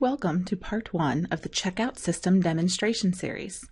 Welcome to part one of the Checkout System demonstration series.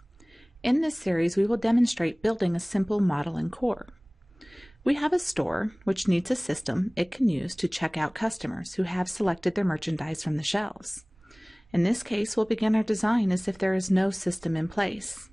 In this series, we will demonstrate building a simple model in core. We have a store which needs a system it can use to check out customers who have selected their merchandise from the shelves. In this case, we'll begin our design as if there is no system in place.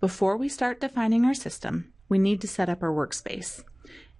Before we start defining our system, we need to set up our workspace.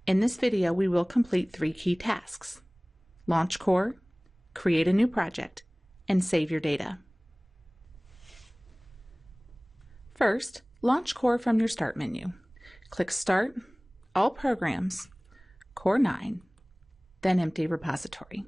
In this video, we will complete three key tasks. Launch core, create a new project, and save your data. First, launch core from your Start menu. Click Start, All Programs, Core 9, then Empty Repository.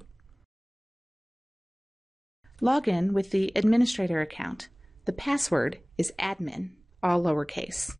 Log in with the administrator account. The password is admin, all lowercase.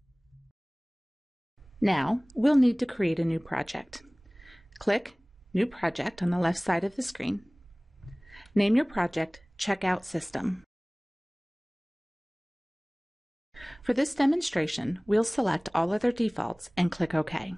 Now, we'll need to create a new project. Click New Project on the left side of the screen. Name your project Checkout System. For this demonstration, we'll select all other defaults and click OK.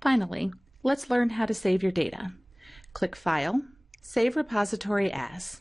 Finally, let's learn how to save your data. Click File, Save Repository As.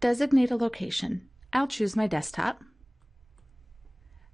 Designate a location. I'll choose my desktop.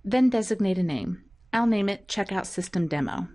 Then designate a name. I'll name it Checkout System Demo.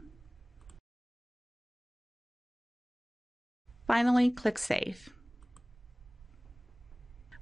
Finally, click Save.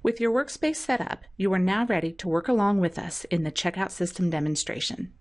With your workspace set up, you are now ready to work along with us in the Checkout System demonstration.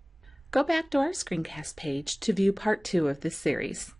Go back to our screencast page to view part two of this series.